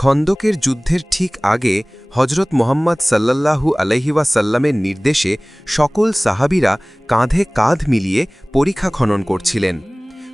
খন্দকের যুদ্ধের ঠিক আগে হজরত মোহাম্মদ সাল্লাল্লাহু আলহিওয়াসাল্লামের নির্দেশে সকল সাহাবিরা কাঁধে কাঁধ মিলিয়ে পরীক্ষা খনন করছিলেন।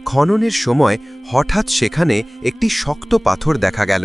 খননের সময় হঠাৎ সেখানে একটি শক্ত পাথর দেখা গেল।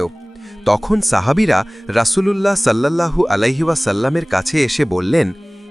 তখন সাহাবিরা রাসূলুল্লাহ সাল্লাল্লাহু আলাইহিওয়াসাল্লামের কাছে এসে বললেন,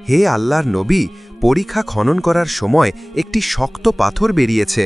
হে আল্লাহর নবী, পরীক্ষা খনন করার সময় একটি শক্ত পাথর বেরিয়েছে।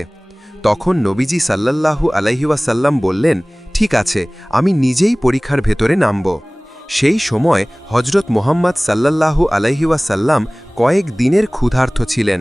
তখন নবীজি সাল্লাল্লাহু আলাইহিওয়াসাল্লাম বললেন ঠিক আছে, আমি নিজেই পরীক্ষার ভেতরে নামব। সেই সময় হজরত মোহাম্মদ সাল্লাল্লাহু আলাইহিওয়াসাল্লাম কয়েক দিনের ক্ষুধার্থ ছিলেন।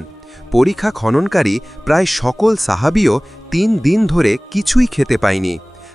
পরীক্ষা খননকারী প্রায় সকল সাহাবিও তিন দিন ধরে কিছুই খেতে পায়নি।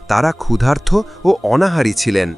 তারা ক্ষুধার্থ ও অনাহারী ছিলেন।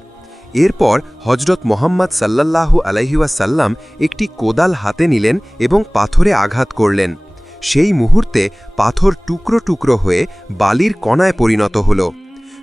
এরপর হজরত মোহাম্মদ সাল্লাল্লাহু আলাইহিওয়াসাল্লাম একটি কোদাল হাতে নিলেন এবং পাথরে আঘাত করলেন। সেই মুহূর্তে পাথর টুকরো টুকরো হয়ে বালির কণায় পরিণত হল।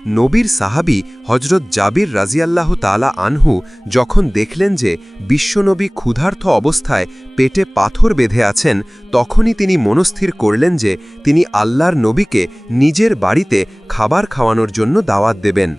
নবীর সাহাবি হজরত জাবির রাজিয়াল্লাহ তালা আনহু যখন দেখলেন যে বিশ্বনবী ক্ষুধার্থ অবস্থায় পেটে পাথর বেঁধে আছেন, তখনই তিনি মনস্থির করলেন যে তিনি আল্লাহর নবীকে নিজের বাড়িতে খাবার খাওয়ানোর জন্য দাওয়াত দেবেন।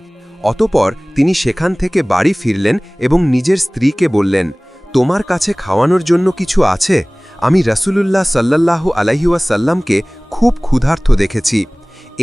অতপর তিনি সেখান থেকে বাড়ি ফিরলেন এবং নিজের স্ত্রীকে বললেন, তোমার কাছে খাওয়ানোর জন্য কিছু আছে? আমি রাসূলুল্লাহ সাল্লাল্লাহু আলাইহুয়াসাল্লামকে খুব ক্ষুধার্থ দেখেছি।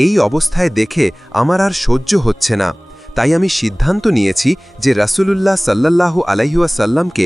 এই অবস্থায় দেখে আমার আর সহ্য হচ্ছে না। তাই আমি সিদ্ধান্ত নিয়েছি যে রাসূলুল্লাহ সাল্লাল্লাহু আলাইহুয়াসাল্লামকে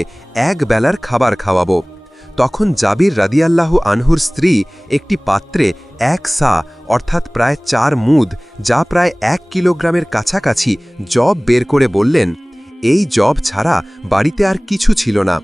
এক বেলার খাবার খাওয়াবো। তখন জাবির রাদিয়াল্লাহু আনহুর স্ত্রী একটি পাত্রে এক সা, অর্থাৎ প্রায় চার মুদ, যা প্রায় এক কিলোগ্রামের কাছাকাছি জব বের করে বললেন, এই জব ছাড়া বাড়িতে আর কিছু ছিল না।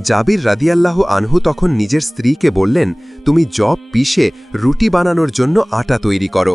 জাবির রাদিয়াল্লাহ আনহু তখন নিজের স্ত্রীকে বললেন, তুমি জব পিষে রুটি বানানোর জন্য আটা তৈরি করো।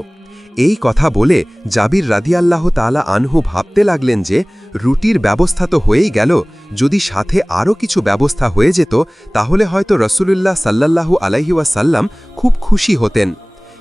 এই কথা বলে জাবির রাদিয়াল্লাহ তালা আনহু ভাবতে লাগলেন যে, রুটির ব্যবস্থা তো হয়েই গেল, যদি সাথে আরও কিছু ব্যবস্থা হয়ে যেত, তাহলে হয়তো রসুলুল্লাহ সাল্লাল্লাহু আলাইহুয়াসাল্লাম খুব খুশি হতেন।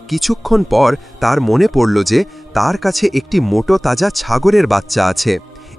কিছুক্ষণ পর তার মনে পড়ল যে, তার কাছে একটি মোটো তাজা ছাগরের বাচ্চা আছে।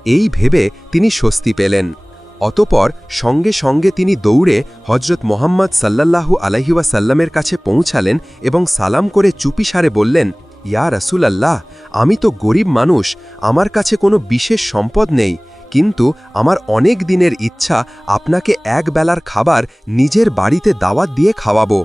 এই ভেবে তিনি স্বস্তি পেলেন। অতপর সঙ্গে সঙ্গে তিনি দৌড়ে হজরত মোহাম্মদ সাল্লাল্লাহু আলহিউসাল্লামের কাছে পৌঁছালেন এবং সালাম করে চুপিসারে বললেন ইয়া রসুল আল্লাহ আমি তো গরিব মানুষ, আমার কাছে কোনো বিশেষ সম্পদ নেই, কিন্তু আমার অনেক দিনের ইচ্ছা আপনাকে এক বেলার খাবার নিজের বাড়িতে দাওয়াত দিয়ে খাওয়াবো।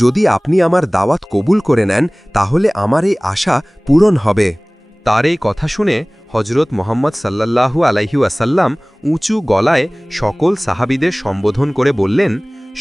যদি আপনি আমার দাওয়াত কবুল করে নেন, তাহলে আমার এই আশা পূরণ হবে। তার এই কথা শুনে হজরত মোহাম্মদ সাল্লাল্লাহু আলাইহু আসাল্লাম উঁচু গলায় সকল সাহাবিদের সম্বোধন করে বললেন,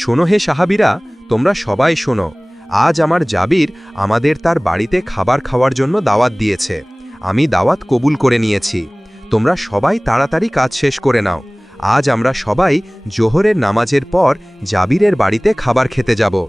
শোনো হে সাহাবিরা, তোমরা সবাই শোনো। আজ আমার জাবির আমাদের তার বাড়িতে খাবার খাওয়ার জন্য দাওয়াত দিয়েছে। আমি দাওয়াত কবুল করে নিয়েছি। তোমরা সবাই তাড়াতাড়ি কাজ শেষ করে নাও। আজ আমরা সবাই জোহরের নামাজের পর জাবিরের বাড়িতে খাবার খেতে যাব।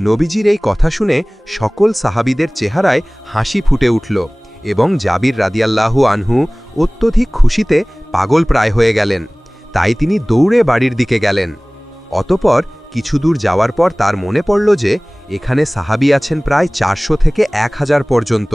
নবীজির এই কথা শুনে সকল সাহাবিদের চেহারায় হাসি ফুটে উঠল এবং জাবির রাদিয়াল্লাহু আনহু অত্যধিক খুশিতে পাগল প্রায় হয়ে গেলেন। তাই তিনি দৌড়ে বাড়ির দিকে গেলেন। অতপর কিছু দূর যাওয়ার পর তার মনে পড়ল যে এখানে সাহাবি আছেন প্রায় চারশো থেকে এক হাজার পর্যন্ত।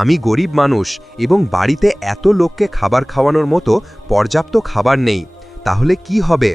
আমি গরিব মানুষ এবং বাড়িতে এত লোককে খাবার খাওয়ানোর মতো পর্যাপ্ত খাবার নেই। তাহলে কি হবে?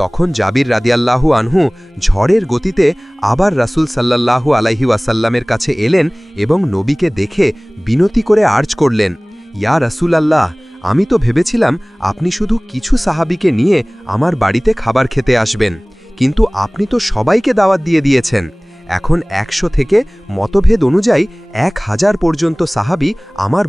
তখন জাবির রাদিয়াল্লাহু আনহু ঝড়ের গতিতে আবার রাসুল সাল্লাল্লাহু আলাইহি ওয়াসাল্লামের কাছে এলেন এবং নবীকে দেখে বিনতি করে আর্জ করলেন, ইয়া রাসুল আল্লাহ আমি তো ভেবেছিলাম আপনি শুধু কিছু সাহাবিকে নিয়ে আমার বাড়িতে খাবার খেতে আসবেন। কিন্তু আপনি তো সবাইকে দাওয়াত দিয়ে দিয়েছেন। এখন একশো থেকে মতভেদ অনুযায়ী এক হাজার পর্যন্ত সাহাবি আমার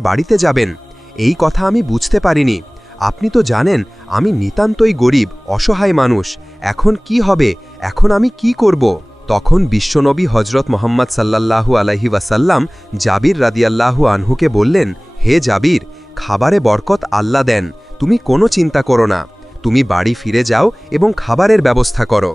বাড়িতে যাবেন। এই কথা আমি বুঝতে পারিনি। আপনি তো জানেন, আমি নিতান্তই গরিব, অসহায় মানুষ। এখন কি হবে? এখন আমি কি করব? তখন বিশ্বনবী হজরত মোহাম্মদ সাল্লাল্লাহু আলাহি ওয়াসাল্লাম জাবির রাদিয়াল্লাহু আনহুকে বললেন, হে জাবির, খাবারে বরকত আল্লাহ দেন। তুমি কোনো চিন্তা করো না। তুমি বাড়ি ফিরে যাও এবং খাবারের ব্যবস্থা করো।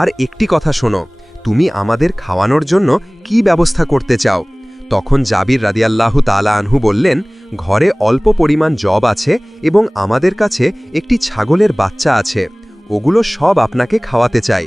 আর একটি কথা শোনো, তুমি আমাদের খাওয়ানোর জন্য কি ব্যবস্থা করতে চাও? তখন জাবির রাদিয়াল্লাহু তালা আনহু বললেন, ঘরে অল্প পরিমাণ জব আছে এবং আমাদের কাছে একটি ছাগলের বাচ্চা আছে। ওগুলো সব আপনাকে খাওয়াতে চাই।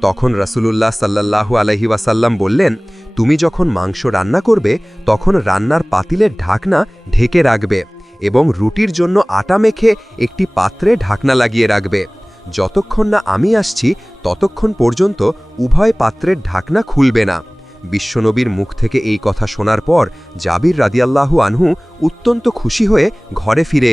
তখন রাসুলুল্লাহ সাল্লাহু আলহি ওয়াসাল্লাম বললেন, তুমি যখন মাংস রান্না করবে, তখন রান্নার পাতিলের ঢাকনা ঢেকে রাখবে। এবং রুটির জন্য আটা মেখে একটি পাত্রে ঢাকনা লাগিয়ে রাখবে। যতক্ষণ না আমি আসছি, ততক্ষণ পর্যন্ত উভয় পাত্রের ঢাকনা খুলবে না। বিশ্বনবীর মুখ থেকে এই কথা শোনার পর জাবির রাদিয়াল্লাহু আনহু অত্যন্ত খুশি হয়ে ঘরে ফিরে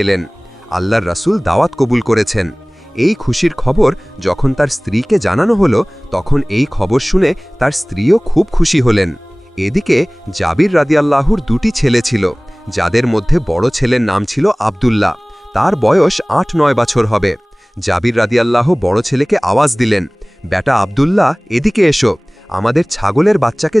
এলেন। আল্লাহর রাসূল দাওয়াত কবুল করেছেন। এই খুশির খবর যখন তার স্ত্রীকে জানানো হলো, তখন এই খবর শুনে তার স্ত্রীও খুব খুশি হলেন। এদিকে জাবির রাদিয়াল্লাহুর দুটি ছেলে ছিল। যাদের মধ্যে বড় ছেলের নাম ছিল আবদুল্লাহ। তার বয়স আট নয় বছর হবে। জাবির রাদিয়াল্লাহ বড় ছেলেকে আওয়াজ দিলেন, বেটা আবদুল্লাহ, এদিকে এসো। আমাদের ছাগলের বাচ্চাকে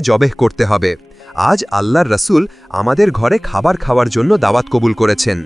জবেহ করতে হবে। আজ আল্লাহর রসুল আমাদের ঘরে খাবার খাওয়ার জন্য দাওয়াত কবুল করেছেন।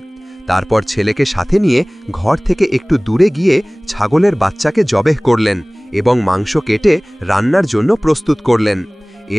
তারপর ছেলেকে সাথে নিয়ে ঘর থেকে একটু দূরে গিয়ে ছাগলের বাচ্চাকে জবেহ করলেন এবং মাংস কেটে রান্নার জন্য প্রস্তুত করলেন।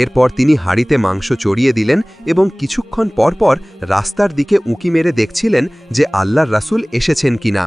এরপর তিনি হাড়িতে মাংস চড়িয়ে দিলেন এবং কিছুক্ষণ পরপর রাস্তার দিকে উঁকি মেরে দেখছিলেন যে আল্লাহর রাসুল এসেছেন কিনা।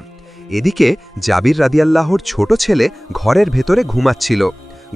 এদিকে জাবির রাদিয়াল্লাহর ছোট ছেলে ঘরের ভেতরে ঘুমাচ্ছিল।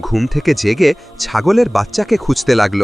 ঘুম থেকে জেগে ছাগলের বাচ্চাকে খুঁজতে লাগল,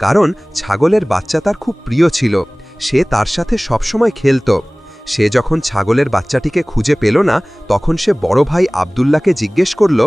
কারণ ছাগলের বাচ্চা তার খুব প্রিয় ছিল। সে তার সাথে সবসময় খেলত। সে যখন ছাগলের বাচ্চাটিকে খুঁজে পেল না, তখন সে বড় ভাই আবদুল্লাকে জিজ্ঞেস করল,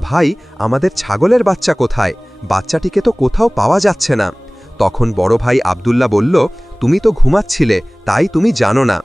ভাই, আমাদের ছাগলের বাচ্চা কোথায়? বাচ্চাটিকে তো কোথাও পাওয়া যাচ্ছে না। তখন বড় ভাই আবদুল্লা বলল, তুমি তো ঘুমাচ্ছিলে, তাই তুমি জানো না।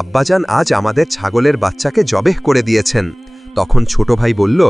আব্বাজান আজ আমাদের ছাগলের বাচ্চাকে জবেহ করে দিয়েছেন। তখন ছোট ভাই বলল,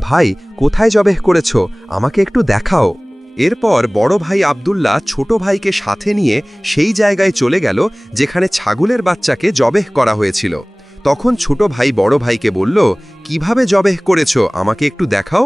ভাই, কোথায় জবেহ করেছ? আমাকে একটু দেখাও। এরপর বড় ভাই আবদুল্লাহ ছোট ভাইকে সাথে নিয়ে সেই জায়গায় চলে গেল, যেখানে ছাগলের বাচ্চাকে জবেহ করা হয়েছিল। তখন ছোট ভাই বড় ভাইকে বলল, কীভাবে জবেহ করেছ? আমাকে একটু দেখাও।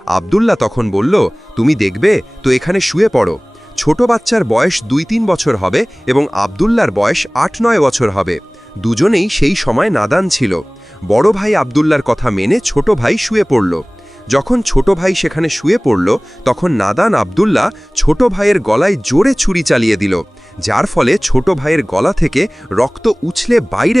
আবদুল্লাহ তখন বলল, তুমি দেখবে, তো এখানে শুয়ে পড়ো। ছোট বাচ্চার বয়স দুই তিন বছর হবে এবং আবদুল্লার বয়স আট নয় বছর হবে। দুজনেই সেই সময় নাদান ছিল। বড় ভাই আবদুল্লার কথা মেনে ছোট ভাই শুয়ে পড়ল। যখন ছোট ভাই সেখানে শুয়ে পড়ল, তখন নাদান আবদুল্লাহ ছোট ভাইয়ের গলায় জোরে ছুরি চালিয়ে দিল, যার ফলে ছোট ভাইয়ের গলা থেকে রক্ত উছলে বাইরে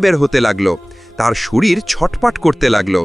বের হতে লাগল। তার শরীর ছটপাট করতে লাগল।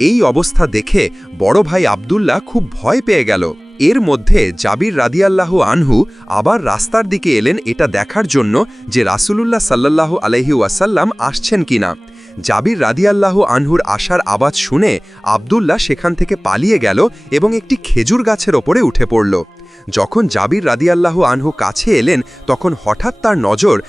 এই অবস্থা দেখে বড় ভাই আবদুল্লাহ খুব ভয় পেয়ে গেল। এর মধ্যে জাবির রাদিয়াল্লাহু আনহু আবার রাস্তার দিকে এলেন এটা দেখার জন্য যে রাসুলুল্লাহ সাল্লাহ আলহি ওয়াসাল্লাম আসছেন কিনা। জাবির রাদিয়াল্লাহু আনহুর আসার আওয়াজ শুনে আবদুল্লাহ সেখান থেকে পালিয়ে গেল এবং একটি খেজুর গাছের ওপরে উঠে পড়ল। যখন জাবির রাদিয়াল্লাহু আনহু কাছে এলেন, তখন হঠাৎ তার নজর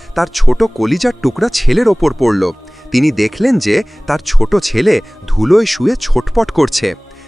তার ছোট কলিজার টুকরা ছেলের ওপর পড়ল। তিনি দেখলেন যে তার ছোট ছেলে ধুলোয় শুয়ে ছটপট করছে।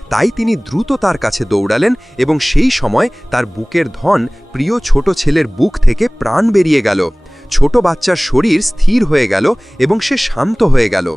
তাই তিনি দ্রুত তার কাছে দৌড়ালেন এবং সেই সময় তার বুকের ধন প্রিয় ছোট ছেলের বুক থেকে প্রাণ বেরিয়ে গেল। ছোট বাচ্চার শরীর স্থির হয়ে গেল এবং সে শান্ত হয়ে গেল।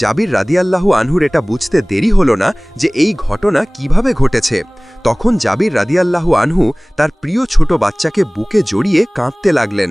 জাবির রাদিয়াল্লাহু আনহুর এটা বুঝতে দেরি হলো না যে এই ঘটনা কীভাবে ঘটেছে। তখন জাবির রাদিয়াল্লাহু আনহু তার প্রিয় ছোট বাচ্চাকে বুকে জড়িয়ে কাঁদতে লাগলেন।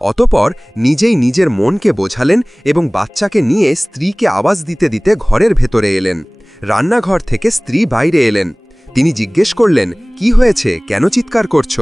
অতপর নিজেই নিজের মনকে বোঝালেন এবং বাচ্চাকে নিয়ে স্ত্রীকে আওয়াজ দিতে দিতে ঘরের ভেতরে এলেন। রান্নাঘর থেকে স্ত্রী বাইরে এলেন। তিনি জিজ্ঞেস করলেন, কি হয়েছে? কেন চিৎকার করছ?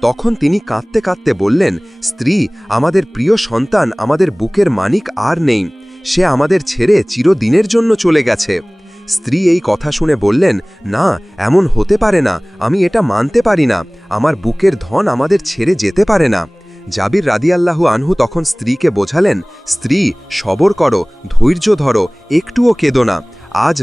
তখন তিনি কাঁদতে কাঁদতে বললেন, স্ত্রী, আমাদের প্রিয় সন্তান আমাদের বুকের মানিক আর নেই। সে আমাদের ছেড়ে চিরদিনের জন্য চলে গেছে। স্ত্রী এই কথা শুনে বললেন, না, এমন হতে পারে না। আমি এটা মানতে পারি না। আমার বুকের ধন আমাদের ছেড়ে যেতে পারে না। জাবির রাদিয়াল্লাহু আনহু তখন স্ত্রীকে বোঝালেন, স্ত্রী, সবর করো, ধৈর্য ধরো, একটুও কেঁদো না। আজ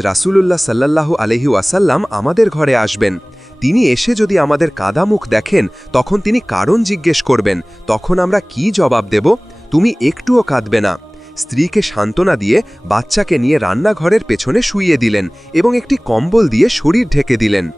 রাসুলুল্লাহ সাল্লাল্লাহু আলহি ওয়াসাল্লাম আমাদের ঘরে আসবেন। তিনি এসে যদি আমাদের কাদা মুখ দেখেন, তখন তিনি কারণ জিজ্ঞেস করবেন, তখন আমরা কি জবাব দেব? তুমি একটুও কাঁদবে না। স্ত্রীকে সান্ত্বনা দিয়ে বাচ্চাকে নিয়ে রান্নাঘরের পেছনে শুইয়ে দিলেন এবং একটি কম্বল দিয়ে শরীর ঢেকে দিলেন।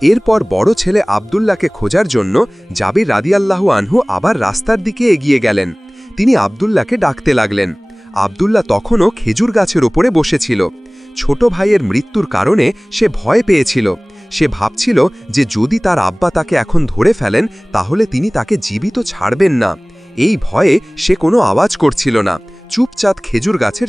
এরপর বড় ছেলে আবদুল্লাহকে খোঁজার জন্য জাবির রাদিয়াল্লাহু আনহু আবার রাস্তার দিকে এগিয়ে গেলেন। তিনি আবদুল্লাহকে ডাকতে লাগলেন। আবদুল্লাহ তখনও খেজুর গাছের ওপরে বসেছিল। ছোট ভাইয়ের মৃত্যুর কারণে সে ভয় পেয়েছিল। সে ভাবছিল যে যদি তার আব্বা তাকে এখন ধরে ফেলেন, তাহলে তিনি তাকে জীবিত ছাড়বেন না। এই ভয়ে সে কোনো আওয়াজ করছিল না। চুপচাপ খেজুর গাছের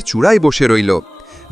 চূড়ায় বসে রইল।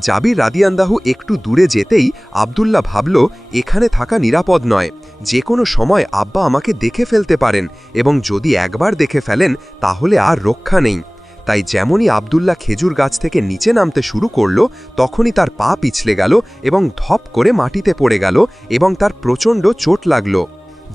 জাবির রাদিয়ান্দাহু একটু দূরে যেতেই আবদুল্লাহ ভাবল, এখানে থাকা নিরাপদ নয়। যে কোনো সময় আব্বা আমাকে দেখে ফেলতে পারেন এবং যদি একবার দেখে ফেলেন, তাহলে আর রক্ষা নেই। তাই যেমনই আবদুল্লাহ খেজুর গাছ থেকে নিচে নামতে শুরু করল, তখনই তার পা পিছলে গেল এবং ধপ করে মাটিতে পড়ে গেল এবং তার প্রচণ্ড চোট লাগল।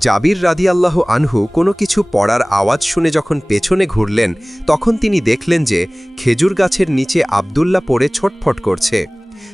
জাবির রাদিয়াল্লাহ আনহু কোনো কিছু পড়ার আওয়াজ শুনে যখন পেছনে ঘুরলেন, তখন তিনি দেখলেন যে খেজুর গাছের নিচে আবদুল্লাহ পড়ে ছটফট করছে।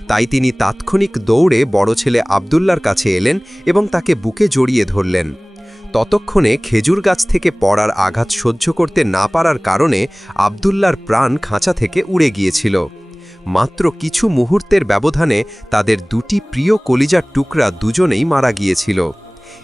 তাই তিনি তাৎক্ষণিক দৌড়ে বড় ছেলে আবদুল্লার কাছে এলেন এবং তাকে বুকে জড়িয়ে ধরলেন। ততক্ষণে খেজুর গাছ থেকে পড়ার আঘাত সহ্য করতে না পারার কারণে আবদুল্লার প্রাণ খাঁচা থেকে উড়ে গিয়েছিল। মাত্র কিছু মুহূর্তের ব্যবধানে তাদের দুটি প্রিয় কলিজার টুকরা দুজনেই মারা গিয়েছিল।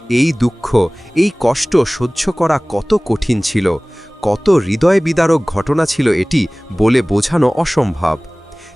এই দুঃখ, এই কষ্ট সহ্য করা কত কঠিন ছিল, কত হৃদয় বিদারক ঘটনা ছিল এটি বলে বোঝানো অসম্ভব।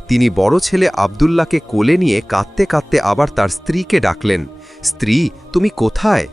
তিনি বড় ছেলে আবদুল্লাকে কোলে নিয়ে কাঁদতে কাঁদতে আবার তার স্ত্রীকে ডাকলেন, স্ত্রী, তুমি কোথায়?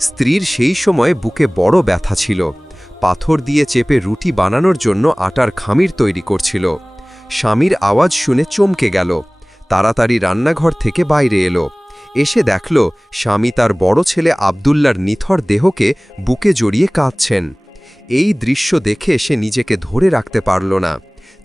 স্ত্রীর সেই সময় বুকে বড় ব্যথা ছিল, পাথর দিয়ে চেপে রুটি বানানোর জন্য আটার খামির তৈরি করছিল। স্বামীর আওয়াজ শুনে চমকে গেল, তাড়াতাড়ি রান্নাঘর থেকে বাইরে এলো। এসে দেখল স্বামী তার বড় ছেলে আবদুল্লার নিথর দেহকে বুকে জড়িয়ে কাঁদছেন। এই দৃশ্য দেখে সে নিজেকে ধরে রাখতে পারল না।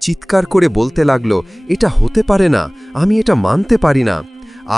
চিৎকার করে বলতে লাগল, এটা হতে পারে না, আমি এটা মানতে পারি না।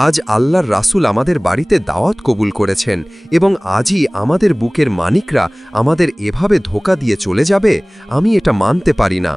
আজ আল্লাহর রাসূল আমাদের বাড়িতে দাওয়াত কবুল করেছেন এবং আজই আমাদের বুকের মানিকরা আমাদের এভাবে ধোকা দিয়ে চলে যাবে, আমি এটা মানতে পারি না।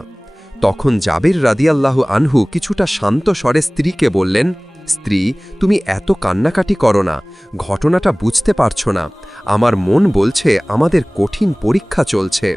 তখন জাবির রাদিয়াল্লাহু আনহু কিছুটা শান্ত স্বরে স্ত্রীকে বললেন স্ত্রী, তুমি এত কান্নাকাটি করো না। ঘটনাটা বুঝতে পারছ না। আমার মন বলছে আমাদের কঠিন পরীক্ষা চলছে।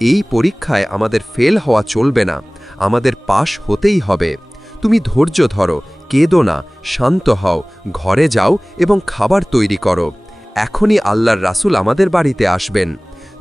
এই পরীক্ষায় আমাদের ফেল হওয়া চলবে না। আমাদের পাশ হতেই হবে। তুমি ধৈর্য ধরো, কেঁদো না, শান্ত হও, ঘরে যাও এবং খাবার তৈরি করো। এখনই আল্লাহর রাসূল আমাদের বাড়িতে আসবেন।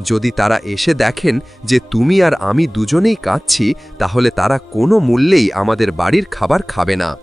যদি তারা এসে দেখেন যে তুমি আর আমি দুজনেই কাঁদছি, তাহলে তারা কোনো মূল্যেই আমাদের বাড়ির খাবার খাবে না।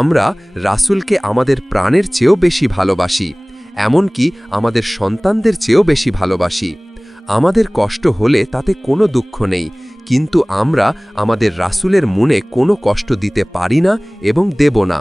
আমরা রাসূলকে আমাদের প্রাণের চেয়েও বেশি ভালোবাসি, এমনকি আমাদের সন্তানদের চেয়েও বেশি ভালোবাসি। আমাদের কষ্ট হলে তাতে কোনো দুঃখ নেই, কিন্তু আমরা আমাদের রাসূলের মনে কোনো কষ্ট দিতে পারি না এবং দেব না।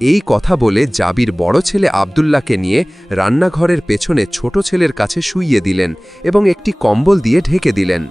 এই কথা বলে জাবির বড় ছেলে আবদুল্লাকে নিয়ে রান্নাঘরের পেছনে ছোট ছেলের কাছে শুইয়ে দিলেন এবং একটি কম্বল দিয়ে ঢেকে দিলেন।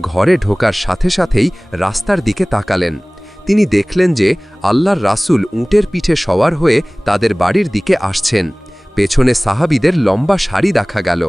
ঘরে ঢোকার সাথে সাথেই রাস্তার দিকে তাকালেন। তিনি দেখলেন যে আল্লাহর রাসূল উঁটের পিঠে সওয়ার হয়ে তাদের বাড়ির দিকে আসছেন। পেছনে সাহাবিদের লম্বা শাড়ি দেখা গেল।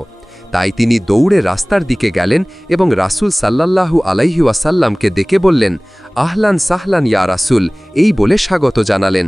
তাই তিনি দৌড়ে রাস্তার দিকে গেলেন এবং রাসূল সাল্লাল্লাহু আলাইহি ওয়াসাল্লামকে ডেকে বললেন, আহলান সাহলান ইয়া রাসূল এই বলে স্বাগত জানালেন।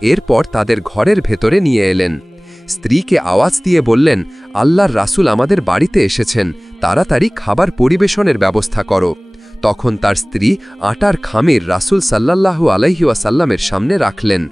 এরপর তাদের ঘরের ভেতরে নিয়ে এলেন। স্ত্রীকে আওয়াজ দিয়ে বললেন, আল্লাহর রাসূল আমাদের বাড়িতে এসেছেন, তাড়াতাড়ি খাবার পরিবেশনের ব্যবস্থা করো। তখন তার স্ত্রী আটার খামির রাসূল সাল্লাল্লাহু আলাইহি ওয়াসাল্লামের সামনে রাখলেন।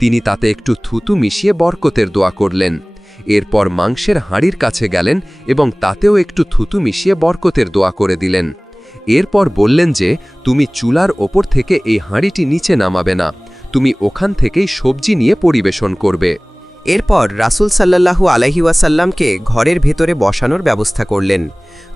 তিনি তাতে একটু থুতু মিশিয়ে বরকতের দোয়া করলেন। এরপর মাংসের হাঁড়ির কাছে গেলেন এবং তাতেও একটু থুতু মিশিয়ে বরকতের দোয়া করে দিলেন। এরপর বললেন যে, তুমি চুলার ওপর থেকে এই হাঁড়িটি নিচে নামাবে না। তুমি ওখান থেকেই সবজি নিয়ে পরিবেশন করবে। এরপর রাসূল সাল্লাল্লাহু আলাইহি ওয়াসাল্লামকে ঘরের ভেতরে বসানোর ব্যবস্থা করলেন।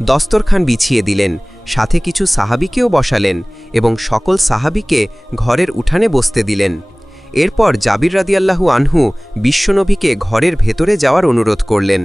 দস্তরখান বিছিয়ে দিলেন, সাথে কিছু সাহাবিকেও বসালেন এবং সকল সাহাবিকে ঘরের উঠানে বসতে দিলেন। এরপর জাবির রাদিয়াল্লাহু আনহু বিশ্বনবীকে ঘরের ভেতরে যাওয়ার অনুরোধ করলেন।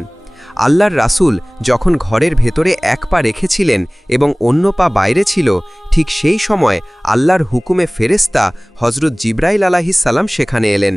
আল্লাহর রাসূল যখন ঘরের ভেতরে এক পা রেখেছিলেন এবং অন্য পা বাইরে ছিল, ঠিক সেই সময় আল্লাহর হুকুমে ফেরেস্তা হজরত জিব্রাইল আলাহিসাল্লাম সেখানে এলেন।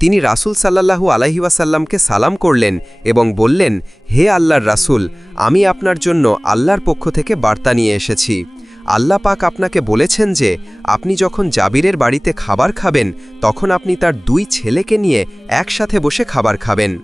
তিনি রাসূল সাল্লাল্লাহু আলাইহি ওয়াসাল্লামকে সালাম করলেন এবং বললেন, হে আল্লাহর রাসূল, আমি আপনার জন্য আল্লাহর পক্ষ থেকে বার্তা নিয়ে এসেছি। আল্লাহ পাক আপনাকে বলেছেন যে, আপনি যখন জাবিরের বাড়িতে খাবার খাবেন, তখন আপনি তার দুই ছেলেকে নিয়ে একসাথে বসে খাবার খাবেন।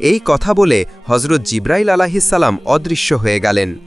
এই কথা বলে হজরত জিব্রাইল আলাহিসাল্লাম অদৃশ্য হয়ে গেলেন।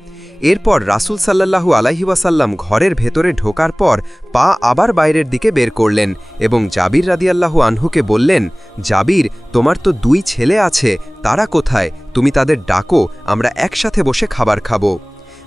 এরপর রাসূল সাল্লাল্লাহু আলাইহিওয়াসাল্লাম ঘরের ভেতরে ঢোকার পর পা আবার বাইরের দিকে বের করলেন এবং জাবির রাদিয়াল্লাহু আনহুকে বললেন, জাবির, তোমার তো দুই ছেলে আছে, তারা কোথায়? তুমি তাদের ডাকো, আমরা একসাথে বসে খাবার খাব।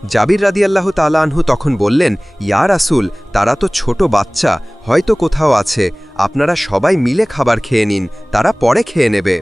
জাবির রাদিয়াল্লাহ তালা আনহু তখন বললেন, ইয়া রাসুল, তারা তো ছোট বাচ্চা, হয়তো কোথাও আছে। আপনারা সবাই মিলে খাবার খেয়ে নিন, তারা পরে খেয়ে নেবে।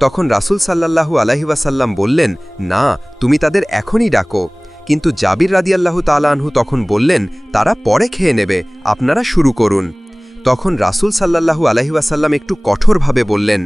তখন রাসুল সাল্লাল্লাহু আলাহিবাসাল্লাম বললেন, না, তুমি তাদের এখনই ডাকো। কিন্তু জাবির রাদিয়াল্লাহু তালা আনহু তখন বললেন, তারা পরে খেয়ে নেবে, আপনারা শুরু করুন। তখন রাসূল সাল্লাল্লাহু আলহিউসাল্লাম একটু কঠোরভাবে বললেন,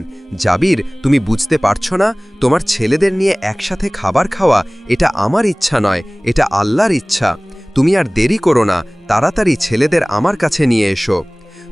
জাবির, তুমি বুঝতে পারছ না, তোমার ছেলেদের নিয়ে একসাথে খাবার খাওয়া, এটা আমার ইচ্ছা নয়, এটা আল্লাহর ইচ্ছা। তুমি আর দেরি করো না, তাড়াতাড়ি ছেলেদের আমার কাছে নিয়ে এসো।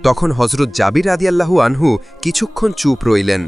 তখন হজরত জাবির আদিয়াল্লাহু আনহু কিছুক্ষণ চুপ রইলেন।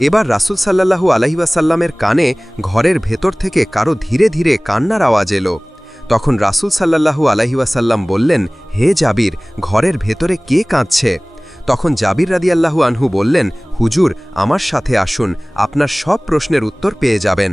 এবার রাসুল সাল্লাহু আলহিবাসাল্লামের কানে ঘরের ভেতর থেকে কারও ধীরে ধীরে কান্নার আওয়াজ এলো। তখন রাসুল সাল্লাহু আলহিবাসাল্লাম বললেন, হে জাবির, ঘরের ভেতরে কে কাঁদছে? তখন জাবির রাদিয়াল্লাহু আনহু বললেন, হুজুর, আমার সাথে আসুন, আপনার সব প্রশ্নের উত্তর পেয়ে যাবেন।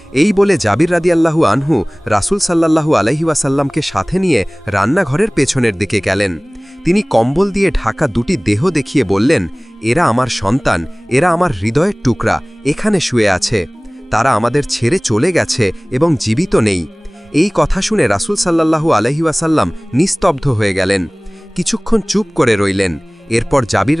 এই বলে জাবির রাদিয়াল্লাহু আনহু রাসূল সাল্লাল্লাহু আলাইহি ওয়াসাল্লামকে সাথে নিয়ে রান্নাঘরের পেছনের দিকে গেলেন। তিনি কম্বল দিয়ে ঢাকা দুটি দেহ দেখিয়ে বললেন, এরা আমার সন্তান, এরা আমার হৃদয়ের টুকরা, এখানে শুয়ে আছে। তারা আমাদের ছেড়ে চলে গেছে এবং জীবিত নেই। এই কথা শুনে রাসূল সাল্লাল্লাহু আলাইহি ওয়াসাল্লাম নিস্তব্ধ হয়ে গেলেন। কিছুক্ষণ চুপ করে রইলেন। এরপর জাবির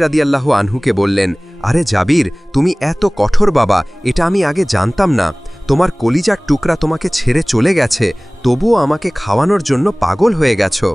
রাদিয়াল্লাহু আনহুকে বললেন, আরে জাবির, তুমি এত কঠোর বাবা, এটা আমি আগে জানতাম না। তোমার কলিজার টুকরা তোমাকে ছেড়ে চলে গেছে, তবুও আমাকে খাওয়ানোর জন্য পাগল হয়ে গেছো।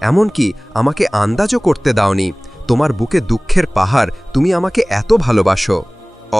এমনকি আমাকে আন্দাজও করতে দাওনি। তোমার বুকে দুঃখের পাহাড়, তুমি আমাকে এত ভালোবাসো।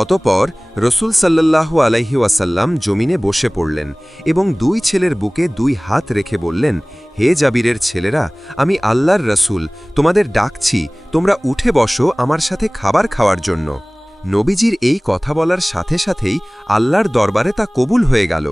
অতপর রসুল সাল্লাল্লাহু আলাইহি ওয়াসাল্লাম জমিনে বসে পড়লেন এবং দুই ছেলের বুকে দুই হাত রেখে বললেন, হে জাবিরের ছেলেরা, আমি আল্লাহর রসুল, তোমাদের ডাকছি, তোমরা উঠে বসো আমার সাথে খাবার খাওয়ার জন্য। নবীজির এই কথা বলার সাথে সাথেই আল্লাহর দরবারে তা কবুল হয়ে গেল।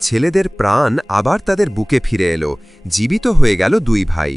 ছেলেদের প্রাণ আবার তাদের বুকে ফিরে এলো, জীবিত হয়ে গেল দুই ভাই।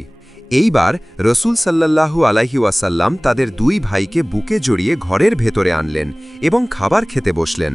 এইবার রসুল সাল্লাল্লাহু আলাইহি ওয়াসাল্লাম তাদের দুই ভাইকে বুকে জড়িয়ে ঘরের ভেতরে আনলেন এবং খাবার খেতে বসলেন।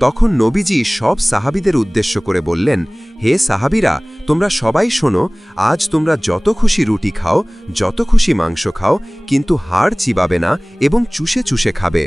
তখন নবীজি সব সাহাবিদের উদ্দেশ্য করে বললেন, হে সাহাবিরা, তোমরা সবাই শোনো, আজ তোমরা যত খুশি রুটি খাও, যত খুশি মাংস খাও, কিন্তু হাড় চিবাবে না এবং চুষে চুষে খাবে।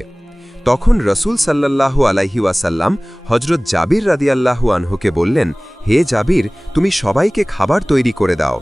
তখন রসুল সাল্লাল্লাহু আলাইহি ওয়াসাল্লাম হজরত জাবির রাদিয়াল্লাহু আনহুকে বললেন, হে জাবির, তুমি সবাইকে খাবার তৈরি করে দাও।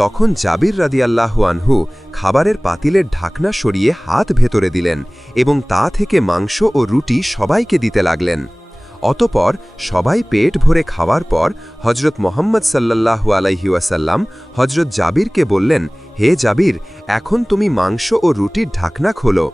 তখন জাবির রাদিয়াল্লাহু আনহু খাবারের পাতিলের ঢাকনা সরিয়ে হাত ভেতরে দিলেন এবং তা থেকে মাংস ও রুটি সবাইকে দিতে লাগলেন। অতপর সবাই পেট ভরে খাওয়ার পর হজরত মোহাম্মদ সাল্লাল্লাহু আলাইহি ওয়াসাল্লাম হজরত জাবিরকে বললেন, হে জাবির, এখন তুমি মাংস ও রুটির ঢাকনা খোলো।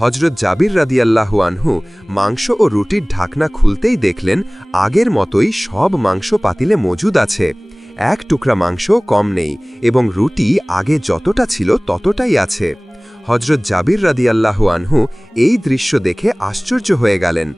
হজরত জাবির রাদিয়াল্লাহু আনহু মাংস ও রুটির ঢাকনা খুলতেই দেখলেন আগের মতোই সব মাংস পাতিলে মজুদ আছে। এক টুকরা মাংস কম নেই এবং রুটি আগে যতটা ছিল ততটাই আছে। হজরত জাবির রাদিয়াল্লাহু আনহু এই দৃশ্য দেখে আশ্চর্য হয়ে গেলেন।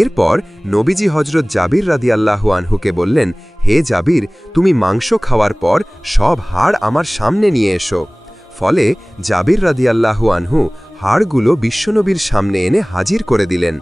এরপর নবীজি হজরত জাবির রাদিয়াল্লাহু আনহুকে বললেন, হে জাবির, তুমি মাংস খাওয়ার পর সব হাড় আমার সামনে নিয়ে এসো। ফলে জাবির রাদিয়াল্লাহু আনহু হাড়গুলো বিশ্বনবীর সামনে এনে হাজির করে দিলেন।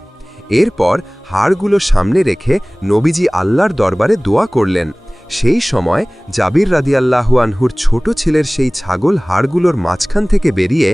এরপর হাড়গুলো সামনে রেখে নবীজি আল্লাহর দরবারে দোয়া করলেন। সেই সময় জাবির রাদিয়াল্লাহু আনহুর ছোট ছেলের সেই ছাগল হাড়গুলোর মাঝখান থেকে বেরিয়ে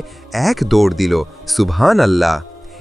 এক দৌড় দিল। সুবহান আল্লাহ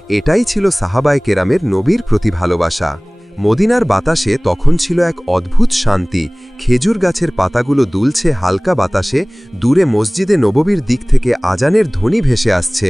এটাই ছিল সাহাবায় কেরামের নবীর প্রতি ভালোবাসা। মদিনার বাতাসে তখন ছিল এক অদ্ভুত শান্তি। খেজুর গাছের পাতাগুলো দুলছে হালকা বাতাসে, দূরে মসজিদে নববীর দিক থেকে আজানের ধ্বনি ভেসে আসছে।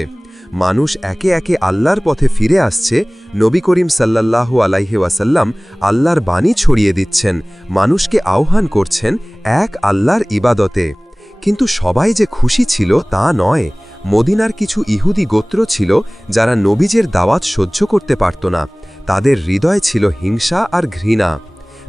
মানুষ একে একে আল্লাহর পথে ফিরে আসছে, নবী করিম সাল্লাল্লাহু আলাইহে ওয়াসাল্লাম আল্লাহর বাণী ছড়িয়ে দিচ্ছেন, মানুষকে আহ্বান করছেন এক আল্লাহর ইবাদতে। কিন্তু সবাই যে খুশি ছিল তা নয়। মদিনার কিছু ইহুদি গোত্র ছিল যারা নবীজের দাওয়াত সহ্য করতে পারত না। তাদের হৃদয় ছিল হিংসা আর ঘৃণা।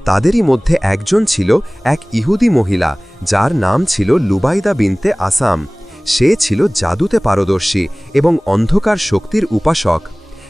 তাদেরই মধ্যে একজন ছিল এক ইহুদি মহিলা, যার নাম ছিল লুবাইদা বিনতে আসাম। সে ছিল জাদুতে পারদর্শী এবং অন্ধকার শক্তির উপাসক।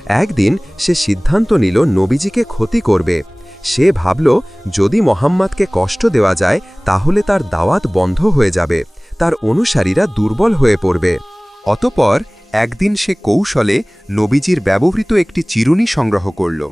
একদিন সে সিদ্ধান্ত নিল নবীজিকে ক্ষতি করবে। সে ভাবল, যদি মোহাম্মদকে কষ্ট দেওয়া যায়, তাহলে তার দাওয়াত বন্ধ হয়ে যাবে। তার অনুসারীরা দুর্বল হয়ে পড়বে। অতপর একদিন সে কৌশলে নবীজির ব্যবহৃত একটি চিরুনি সংগ্রহ করল।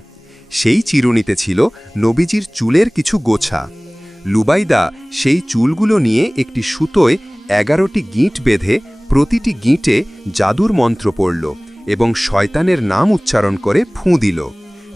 সেই চিরুনিতে ছিল নবীজির চুলের কিছু গোছা। লুবাইদা সেই চুলগুলো নিয়ে একটি সুতোয় এগারোটি গিঁট বেঁধে প্রতিটি গিঁটে জাদুর মন্ত্র পড়ল এবং শয়তানের নাম উচ্চারণ করে ফুঁ দিল।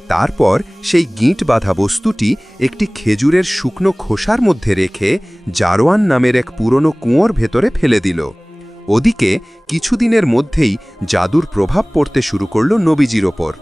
তারপর সেই গিঁট বাঁধা বস্তুটি একটি খেজুরের শুকনো খোসার মধ্যে রেখে জারোয়ান নামের এক পুরনো কুঁয়োর ভেতরে ফেলে দিল। ওদিকে কিছুদিনের মধ্যেই জাদুর প্রভাব পড়তে শুরু করল নবীজির ওপর।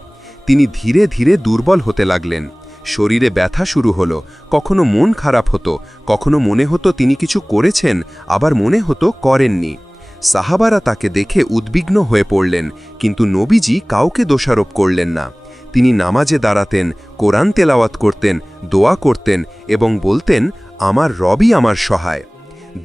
তিনি ধীরে ধীরে দুর্বল হতে লাগলেন। শরীরে ব্যথা শুরু হলো, কখনো মন খারাপ হতো, কখনো মনে হতো তিনি কিছু করেছেন, আবার মনে হতো করেননি। সাহাবারা তাকে দেখে উদ্বিগ্ন হয়ে পড়লেন, কিন্তু নবীজি কাউকে দোষারোপ করলেন না। তিনি নামাজে দাঁড়াতেন, কোরআন তেলাওয়াত করতেন, দোয়া করতেন এবং বলতেন, আমার রবই আমার সহায়।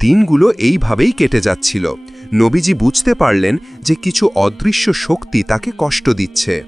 দিনগুলো এইভাবেই কেটে যাচ্ছিল। নবীজি বুঝতে পারলেন যে কিছু অদৃশ্য শক্তি তাকে কষ্ট দিচ্ছে।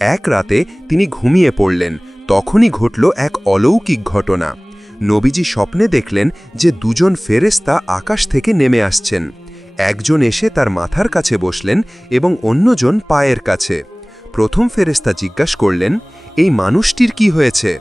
এক রাতে তিনি ঘুমিয়ে পড়লেন তখনই ঘটল এক অলৌকিক ঘটনা। নবীজি স্বপ্নে দেখলেন যে দুজন ফেরেস্তা আকাশ থেকে নেমে আসছেন। একজন এসে তার মাথার কাছে বসলেন এবং অন্যজন পায়ের কাছে। প্রথম ফেরেস্তা জিজ্ঞাসা করলেন, এই মানুষটির কি হয়েছে?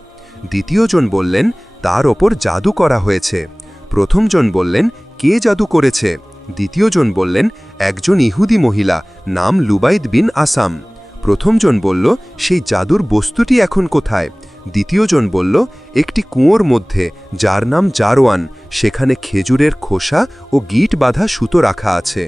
দ্বিতীয়জন বললেন, তার ওপর জাদু করা হয়েছে। প্রথমজন বললেন, কে জাদু করেছে? দ্বিতীয়জন বললেন, একজন ইহুদি মহিলা, নাম লুবাইদ বিন আসাম। প্রথমজন বলল, সেই জাদুর বস্তুটি এখন কোথায়? দ্বিতীয়জন বলল, একটি কুঁয়োর মধ্যে, যার নাম জারওয়ান সেখানে খেজুরের খোসা ও গিট বাঁধা সুতো রাখা আছে।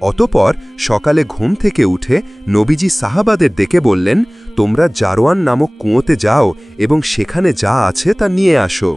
অতপর সকালে ঘুম থেকে উঠে নবীজি সাহাবাদের ডেকে বললেন, তোমরা জারওয়ান নামক কুঁয়োতে যাও এবং সেখানে যা আছে তা নিয়ে আসো।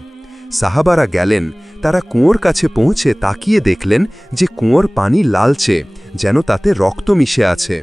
সাহাবারা গেলেন, তারা কুয়োর কাছে পৌঁছে তাকিয়ে দেখলেন যে কুঁয়োর পানি লালচে, যেন তাতে রক্ত মিশে আছে।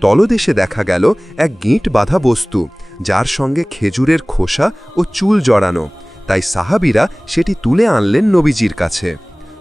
তলদেশে দেখা গেল এক গিঁট বাঁধা বস্তু, যার সঙ্গে খেজুরের খোসা ও চুল জড়ানো। তাই সাহাবিরা সেটি তুলে আনলেন নবীজির কাছে।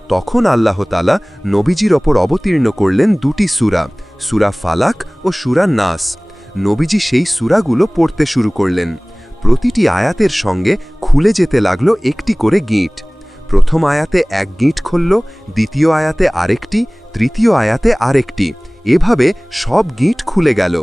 তখন আল্লাহ তালা নবীজির ওপর অবতীর্ণ করলেন দুটি সুরা সুরা ফালাক ও সুরা নাস। নবীজি সেই সুরাগুলো পড়তে শুরু করলেন। প্রতিটি আয়াতের সঙ্গে খুলে যেতে লাগল একটি করে গিঁট। প্রথম আয়াতে এক গিঁট খুলল, দ্বিতীয় আয়াতে আরেকটি, তৃতীয় আয়াতে আরেকটি। এভাবে সব গিঁট খুলে গেল।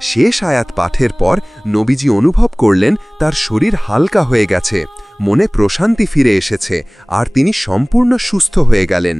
শেষ আয়াত পাঠের পর নবীজি অনুভব করলেন তার শরীর হালকা হয়ে গেছে, মনে প্রশান্তি ফিরে এসেছে, আর তিনি সম্পূর্ণ সুস্থ হয়ে গেলেন।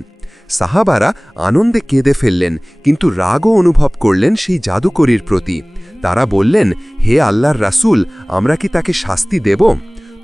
সাহাবারা আনন্দে কেঁদে ফেললেন, কিন্তু রাগও অনুভব করলেন সেই জাদুকরীর প্রতি। তারা বললেন, হে আল্লাহর রাসূল, আমরা কি তাকে শাস্তি দেব?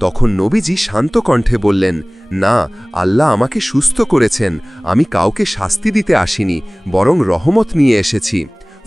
তখন নবীজি শান্ত কণ্ঠে বললেন না, আল্লাহ আমাকে সুস্থ করেছেন, আমি কাউকে শাস্তি দিতে আসিনি, বরং রহমত নিয়ে এসেছি।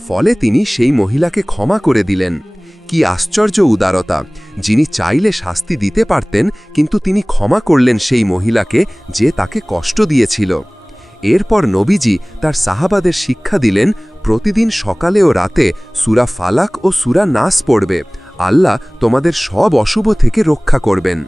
ফলে তিনি সেই মহিলাকে ক্ষমা করে দিলেন। কি আশ্চর্য উদারতা, যিনি চাইলে শাস্তি দিতে পারতেন, কিন্তু তিনি ক্ষমা করলেন সেই মহিলাকে যে তাকে কষ্ট দিয়েছিল। এরপর নবীজি তার সাহাবাদের শিক্ষা দিলেন, প্রতিদিন সকালে ও রাতে সুরা ফালাক ও সুরা নাস পড়বে, আল্লাহ তোমাদের সব অশুভ থেকে রক্ষা করবেন।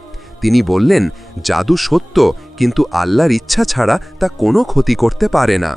তিনি বললেন, জাদু সত্য, কিন্তু আল্লাহর ইচ্ছা ছাড়া তা কোনো ক্ষতি করতে পারে না।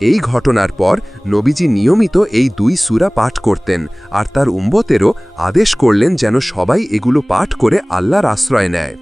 এই ঘটনার পর নবীজি নিয়মিত এই দুই সুরা পাঠ করতেন, আর তার উম্বতেরও আদেশ করলেন যেন সবাই এগুলো পাঠ করে আল্লাহর আশ্রয় নেয়।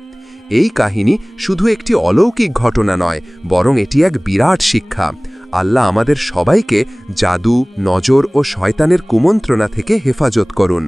এই কাহিনী শুধু একটি অলৌকিক ঘটনা নয়, বরং এটি এক বিরাট শিক্ষা। আল্লাহ আমাদের সবাইকে জাদু, নজর ও শয়তানের কুমন্ত্রণা থেকে হেফাজত করুন।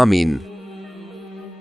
আমিন।